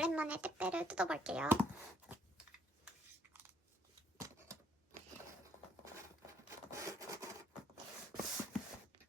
오랜만에 택배를 뜯어볼게요.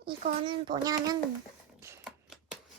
이거는 뭐냐면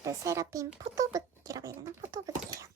르세라핌 포토북이라고 해야 되나? 포토북이에요.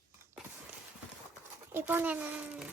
이번에는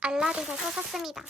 알라딘에서 샀습니다.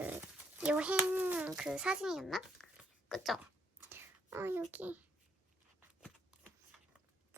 그 여행 그 사진이었나? 그쵸? 아 여기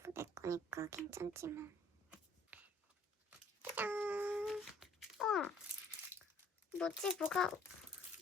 뭐내 거니까 괜찮지만 짠! 와 뭐지 뭐가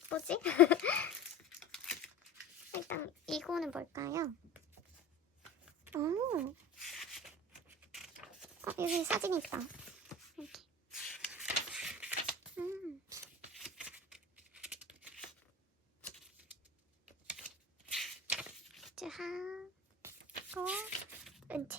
뭐지? 일단 이거는 뭘까요? 오, 어 여기 사진 있다. 여기. 음. 주 하고 은채.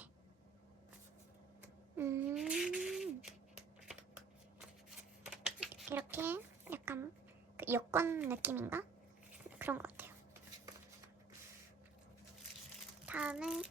음. 이렇게 약간 그 여권 느낌인가? 그런 것 같아요. 다음은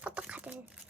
포토카드.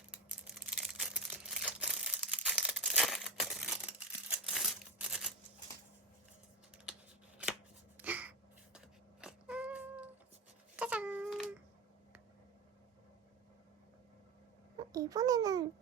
이번에는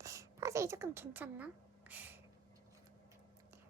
화질이 조금 괜찮나?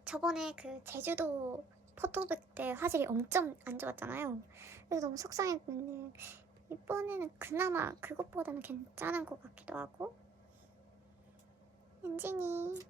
저번에 그 제주도 포토북 때 화질이 엄청 안 좋았잖아요. 그래서 너무 속상했는데 이번에는 그나마 그것보다는 괜찮은 것 같기도 하고. 엔진이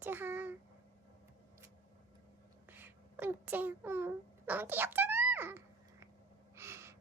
쯔하 은채 음, 너무 귀엽잖아.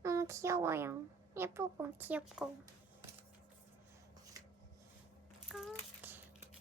너무 귀여워요. 예쁘고 귀엽고.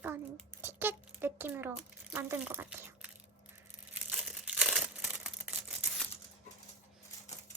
이거는 티켓 느낌으로 만든 것 같아요.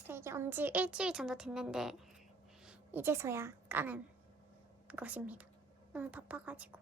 저 이게 온지 일주일 정도 됐는데 이제서야 까는 것입니다. 너무 바빠가지고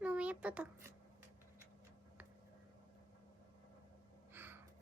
너무 예쁘다.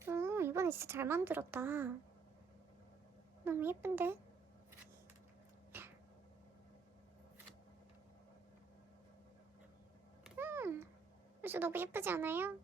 오 이번에 진짜 잘 만들었다. 너무 예쁜데? 그래서 너무 예쁘지 않아요?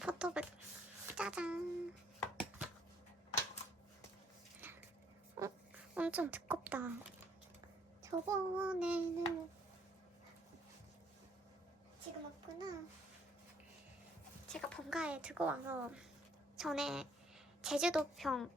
포토북 짜잔 어? 엄청 두껍다 저번에는 지금 없구나 제가 본가에 두고 와서 전에 제주도 평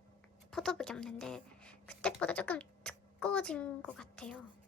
포토북이 없는데 그때보다 조금 두꺼워진 것 같아요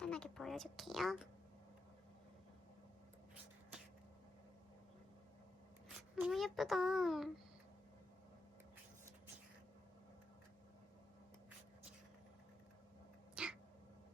간단하게 보여줄게요. 너무 예쁘다.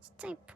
진짜 예뻐.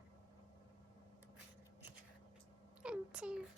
안지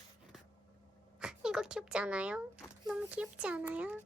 이거 귀엽지 않아요? 너무 귀엽지 않아요?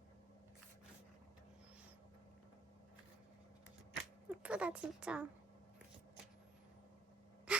예쁘다 진짜.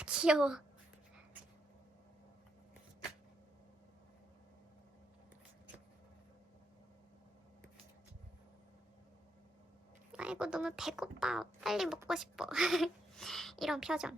아, 귀여워. 아이고 너무 배고파. 빨리 먹고 싶어. 이런 표정.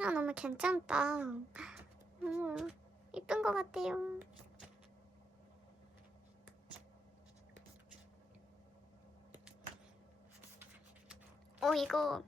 아 너무 괜찮다. 음, 이쁜 것 같아요. 어 이거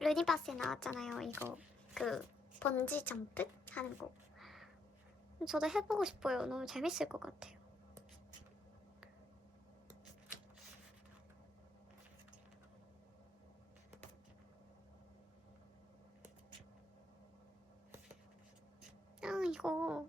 르니바스에 나왔잖아요. 이거 그 번지 점프 하는 거. 저도 해보고 싶어요. 너무 재밌을 것 같아요. 아 이거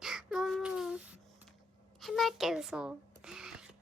너무 해맑게 웃어.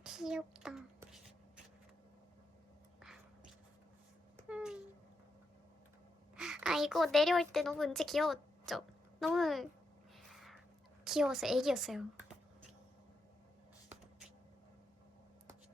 귀엽다. 음. 아 이거 내려올 때 너무 은지 귀여웠죠? 너무 귀여워서 애기였어요.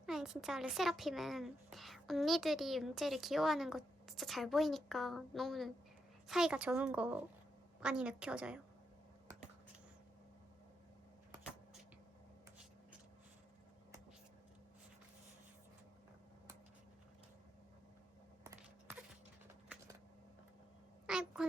아니 진짜 르세라핌은 언니들이 은채를 귀여워하는 거 진짜 잘 보이니까 너무 사이가 좋은 거 많이 느껴져요.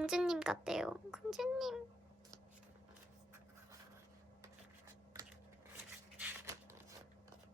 건주님 같대요. 건주님.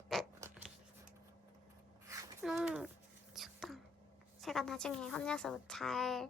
끝. 너무 좋다. 제가 나중에 혼자서 잘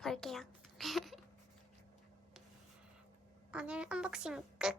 벌게요. 오늘 언박싱 끝.